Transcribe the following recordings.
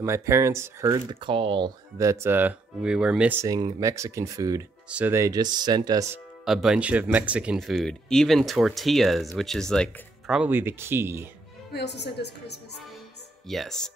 So my parents heard the call that uh, we were missing Mexican food, so they just sent us a bunch of Mexican food, even tortillas, which is like probably the key. They also sent us Christmas things. Yes,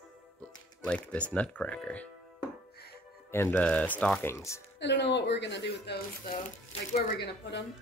like this nutcracker and uh, stockings. I don't know what we're gonna do with those though. Like where we're gonna put them.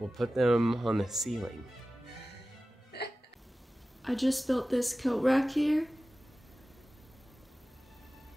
We'll put them on the ceiling. I just built this coat rack here.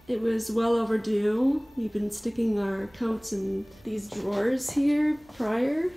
It was well overdue. We've been sticking our coats in these drawers here prior,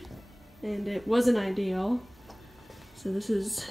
and it wasn't ideal. So this is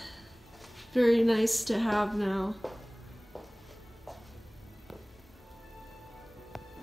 very nice to have now.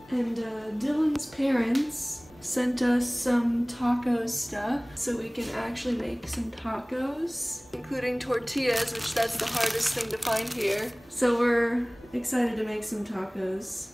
And uh, Dillon's parents sent us some taco stuff so we can actually make some tacos, including tortillas, which that's the hardest thing to find here. So we're excited to make some tacos.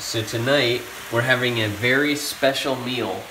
So tonight we're having a very special meal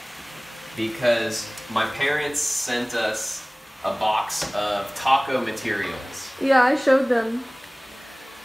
because my parents sent us a box of taco materials. Yeah, I showed them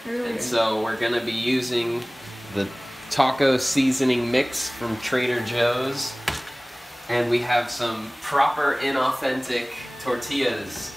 earlier. And so we're gonna be using the taco seasoning mix from Trader Joe's. And we have some proper inauthentic tortillas,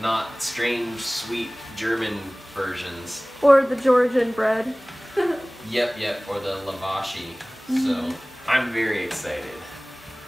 not strange sweet German versions. or the Georgian bread. Yep, yep, or the lavashi. So mm-hmm. I'm very excited.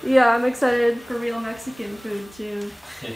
Yeah, I'm excited for real Mexican food too.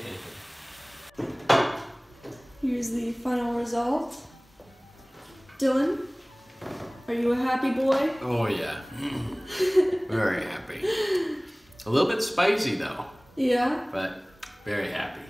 Here's the final result. Dillon, are you a happy boy? Oh yeah. very happy. A little bit spicy though, Yeah. but very happy.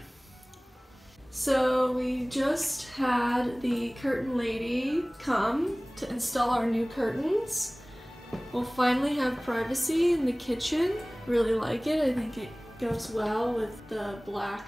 So we just had the curtain lady come to install our new curtains. We'll finally have privacy in the kitchen. Really like it. I think it goes well with the black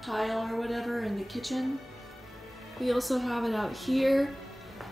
tile or whatever in the kitchen. We also have it out here.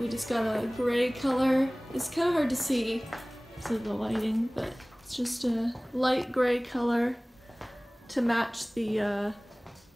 We just got a gray color. It's kind of hard to see because of the lighting, but it's just a light gray color to match the uh,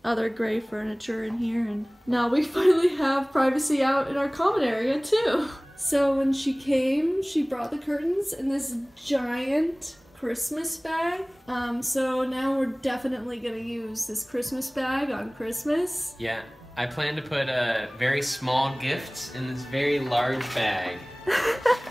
other gray furniture in here and now we finally have privacy out in our common area too. So when she came, she brought the curtains in this giant Christmas bag. Um, so now we're definitely gonna use this Christmas bag on Christmas. Yeah, I plan to put uh, very small gifts in this very large bag.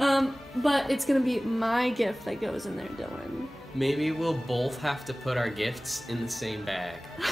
Um, but it's gonna be my gift that goes in there, Dillon. Maybe we'll both have to put our gifts in the same bag.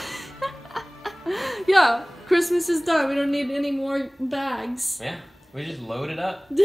Yeah, Christmas is done. We don't need any more bags. Yeah, we just load it up.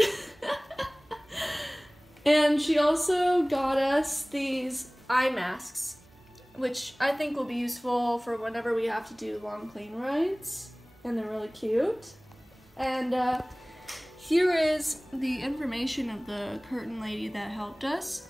And she also got us these eye masks, which I think will be useful for whenever we have to do long plane rides. And they're really cute. And uh, here is the information of the curtain lady that helped us.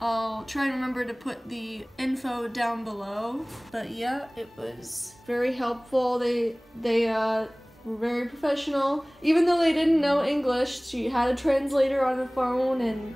I'll try and remember to put the info down below. But yeah, it was very helpful. They they uh, were very professional. Even though they didn't know English, she had a translator on the phone and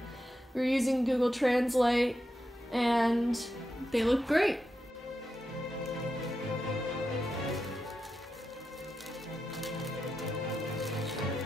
we are using Google Translate and they look great.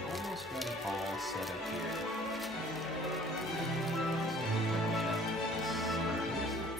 Almost got it all set up here.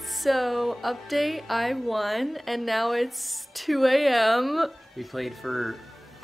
So, update I won, and now it's 2 a.m. We played for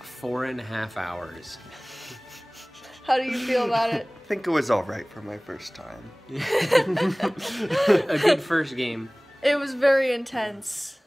four and a half hours. How do you feel about it? I think it was alright for my first time. a good first game. It was very intense.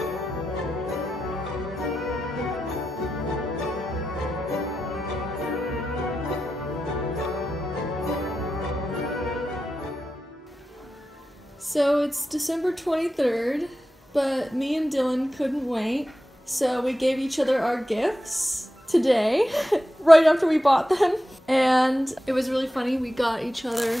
So it's December 23rd, but me and Dillon couldn't wait. So we gave each other our gifts today, right after we bought them. And it was really funny. We got each other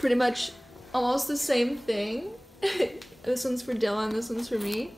pretty much almost the same thing. this one's for Dillon, this one's for me.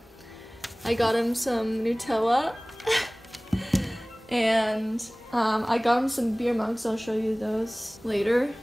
I got him some Nutella. and um, I got him some beer mugs. I'll show you those later.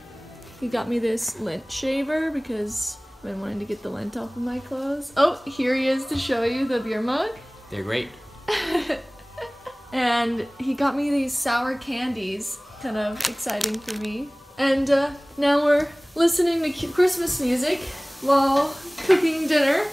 He got me this lint shaver because I've been wanting to get the lint off of my clothes. Oh, here he is to show you the beer mug. They're great. and he got me these sour candies. Kind of exciting for me. And uh, now we're listening to Christmas music while cooking dinner.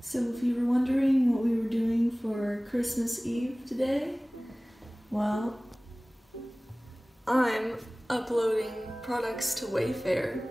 So if you were wondering what we were doing for Christmas Eve today, well, I'm uploading products to Wayfair.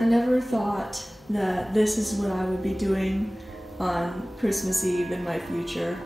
I never thought that this is what I would be doing on Christmas Eve in my future.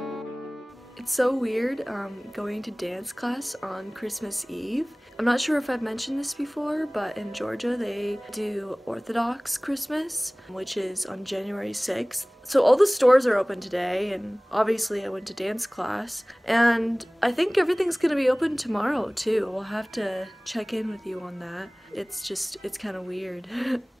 So weird um, going to dance class on Christmas Eve. I'm not sure if I've mentioned this before, but in Georgia they do Orthodox Christmas, which is on January 6th. So all the stores are open today, and obviously I went to dance class. And I think everything's gonna be open tomorrow too. We'll have to check in with you on that. It's just, it's kind of weird.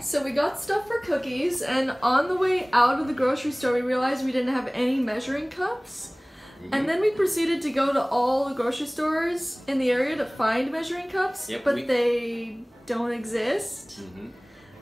So we got stuff for cookies, and on the way out of the grocery store, we realized we didn't have any measuring cups. Mm-hmm. And then we proceeded to go to all the grocery stores in the area to find measuring cups, Yep, but we- they don't exist. Mhm.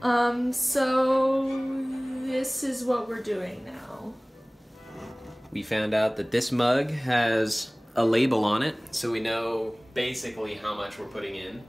Um, so this is what we're doing now. We found out that this mug has a label on it, so we know basically how much we're putting in.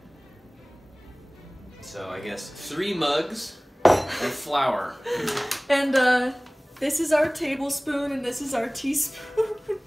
So I guess three mugs of flour. And uh, this is our tablespoon, and this is our teaspoon.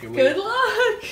Good luck!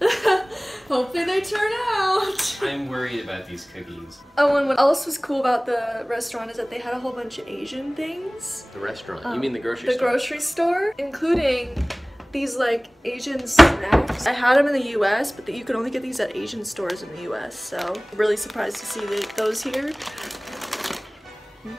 Hopefully they turn out. I'm worried about these cookies. Oh, and what else was cool about the restaurant is that they had a whole bunch of Asian things. The restaurant. Um, you mean the grocery the store? The grocery store, including these like Asian snacks. I had them in the U.S., but you could only get these at Asian stores in the U.S. So really surprised to see the, those here.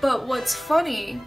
But what's funny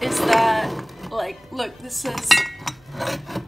is that like look, this says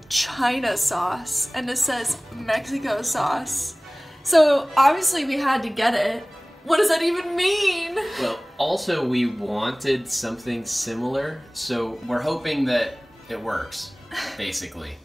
China sauce and this says Mexico sauce. So obviously we had to get it. What does that even mean? Well, also we wanted something similar, so we're hoping that it works, basically.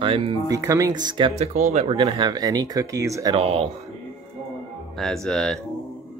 I'm becoming skeptical that we're gonna have any cookies at all as uh,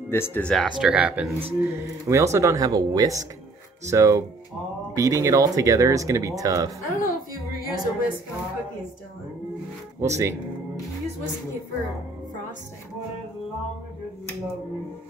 this disaster happens. We also don't have a whisk, so beating it all together is gonna be tough. I don't know if you use a whisk on cookies, Dillon. We'll see. You use whiskey for frosting.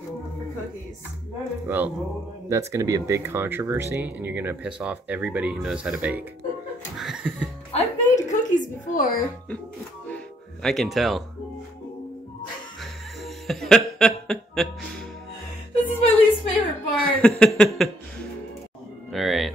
For cookies. Well, that's gonna be a big controversy, and you're gonna piss off everybody who knows how to bake. I've made cookies before. I can tell. This is my least favorite part. All right.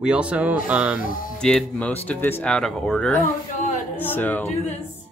We also um, did most of this out of order. oh god, how So- do this?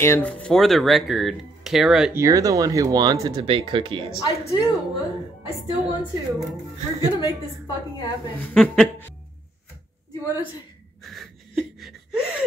And for the record, Kara, you're the one who wanted to bake cookies. I do. I still want to. We're gonna make this fucking happen. Do you want to?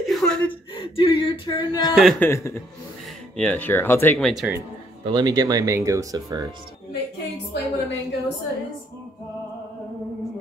you want to? do your turn now. yeah, sure. I'll take my turn. But let me get my mangosa first. Can you explain what a mangosa is?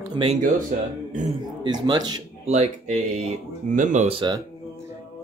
A mangosa is much like a mimosa,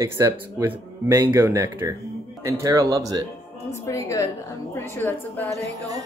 except with mango nectar. And Kara loves it. Pretty good. I'm pretty sure that's a bad angle.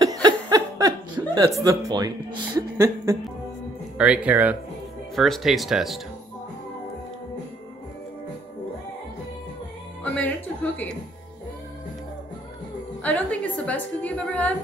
That's the point. Alright, Kara. First taste test. I mean, it's a cookie. I don't think it's the best cookie I've ever had.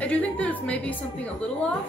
I do think there's maybe something a little off.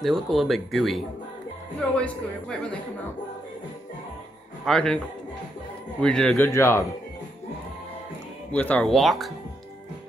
They look a little bit gooey. They're always gooey right when they come out. I think we did a good job with our walk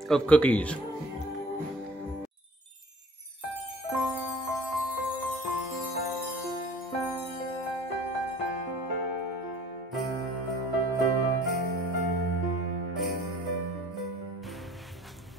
of cookies.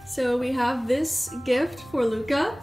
So we have this gift for Luca.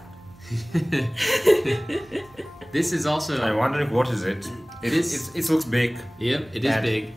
This is also I wonder what is it. It This- is. It looks big. Yep, it is And- big.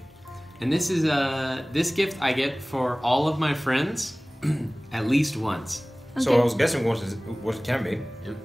And this is uh this gift I get for all of my friends at least once. So I was guessing what is what it can be. Yep.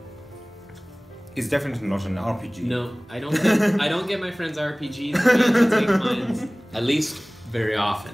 It's definitely not an RPG. No, I don't get, I don't get my friends RPGs. I take mine at least very often.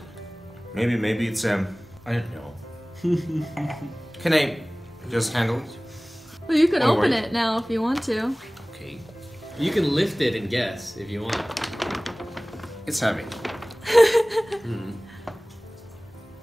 Maybe maybe it's um. I don't know. can I just handle it? Well, you can Oh, open wait. it now if you want to. Okay. You can lift it and guess if you want. It's heavy.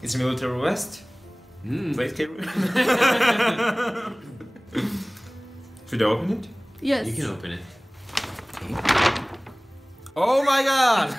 It's a military vest. Mm. Plate carrier. Should I open it? Yes. You can open it. Oh my god!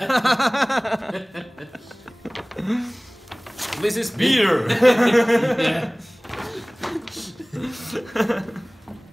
this is beer!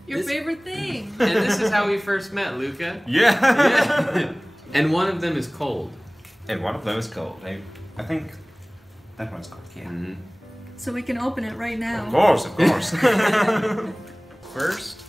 Your This- favorite thing. And this is how we first met, Luca. yeah! and one of them is cold. And one of them is cold. I, I think that one's cold, yeah. Mm. So we can open it right now. Of course, of course. First,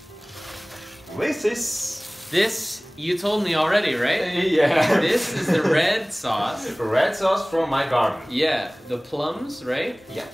this is. this you told me already, right? Yeah. This is the red sauce. red sauce from my garden. Yeah, the plums, right? Yeah.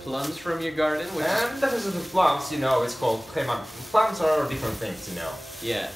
Plums from your garden, which is, And that is the plums, you know, it's called crema. Plums are different things, you know. yeah.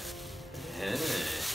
Ah.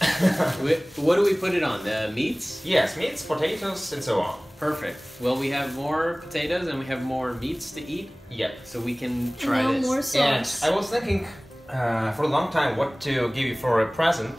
Wh- what do we put it on? The meats? yes, meats, potatoes, and so on. Perfect. Well, we have more potatoes and we have more meats to eat, Yeah. so we can try now this. more And. I was thinking uh, for a long time what to give you for a present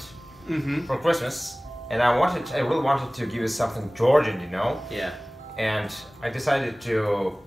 Mm-hmm. for Christmas, and I wanted, I really wanted to give you something Georgian, you know, Yeah. and I decided to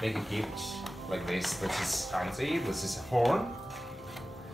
make a gift like this. This is honestly, this is a horn.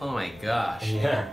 Oh my gosh. Yeah.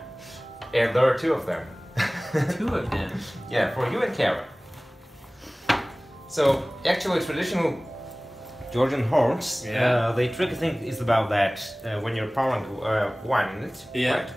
And there are two of them. Two of them. Yeah, for you and Kara. So actually, traditional Georgian horns. Yeah. Uh, the tricky thing is about that uh, when you're pouring uh, wine in it. Yeah. Right?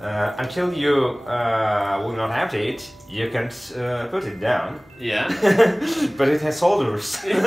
Uh, until you uh, will not have to eat, you can uh, put it down. Yeah. but it has holders. okay.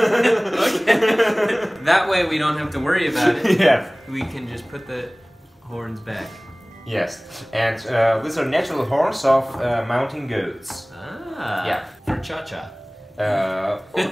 that way we don't have to worry about it. yeah. We can just put the horns back. Yes. And uh, these are natural horns of uh, mountain goats. Ah. Yeah. For cha cha. Uh, or-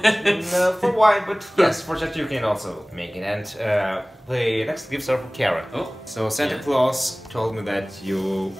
no, for wine, but yes, for that you can also make it. And uh, the next gifts are for Karen. Oh. So Santa Yeah. Claus told me that you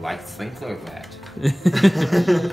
like things like that.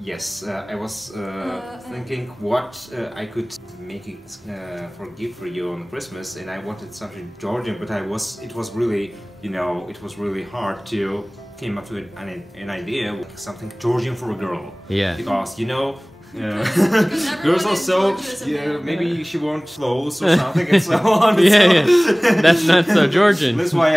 yes, uh, I was uh, Uh, thinking what uh, I could make it uh, for gift for you on Christmas, and I wanted something Georgian, but I was it was really you know it was really hard to came up with an, an idea something Georgian for a girl Yeah. because you know. Uh, everyone girls are so Georgia is a yeah, maybe she won't clothes or something and so on. Yeah, so- yeah. That's not so Georgian. That's why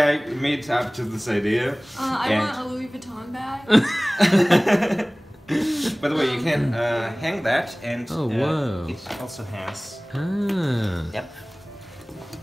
I made up to this idea. Uh, I And- want a Louis Vuitton bag. By the way, you can uh, hang that, and Oh, uh, wow. it also has. Ah. Yep.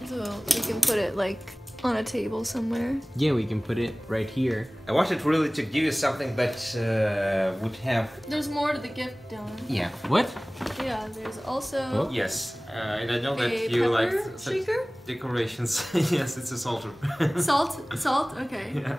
so we can put it like on a table somewhere. Yeah, we can put it right here. I wanted really to give you something that uh, would have. There's more to the gift, Dillon. Yeah. What? Yeah, there's also Oh. Yes, uh, and I know that you like decorations. yes, it's a salter. Salt, salt. Okay. yeah.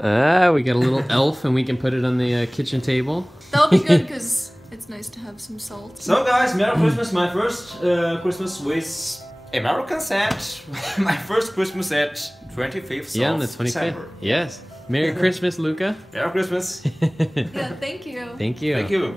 Ah, we got a little elf, and we can put it on the uh, kitchen table. That'll be good because it's nice to have some salt. So guys, Merry Christmas! My first uh, Christmas with American set. My first Christmas at 25th Yeah, on of the 25th. December. Yes. Merry Christmas, Luca. Merry Christmas! yeah, thank you. Thank you. Thank you.